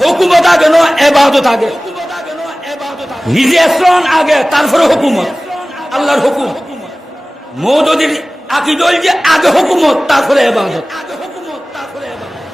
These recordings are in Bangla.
হুকুমত আগে ন এবাদত আগে। নিজে শ্রণ আগে, তারপরে হুকুমত। আল্লাহর হুকুম। মৌদদির আকিদল যে আগে হুকুমত, তারপরে এবাদত।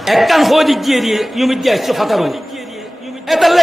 একখান হয়ে দিয়ে দিয়ে ইউমিত দিয়ে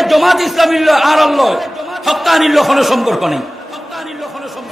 জমাত আর আল্লাহ। হত্যানির কোনো সম্পর্ক নেই।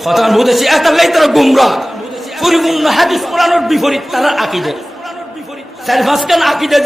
হতান বুঝেছি তারা গুমরা। পরিপূর্ণ হাদিস বিপরীত, তারা আকিদে। আকিদে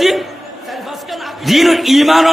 দিন ইমান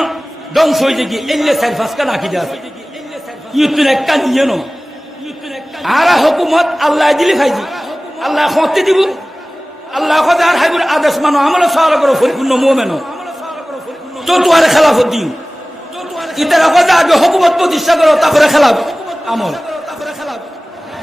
ধ্বংস হয়ে গিয়ে এলে সাইফাসকান আকিদে আছে ইউতুন একটা নিয়ে নো আর হুকুমত আল্লাহ দিলি খাইজি আল্লাহ হতে দিব আল্লাহ কথা আর হাইবুর আদেশ মানো আমল সহায় করো পরিপূর্ণ মোমেনো তো তোমার কথা আগে হুকুমত প্রতিষ্ঠা করো তারপরে খেলাফ আমল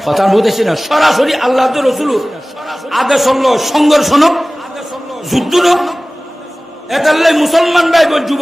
কথা বুঝেছি না সরাসরি আল্লাহ রসুল আদেশ হল সংঘর্ষণ যুদ্ধ এটার মুসলমান ভাই যুব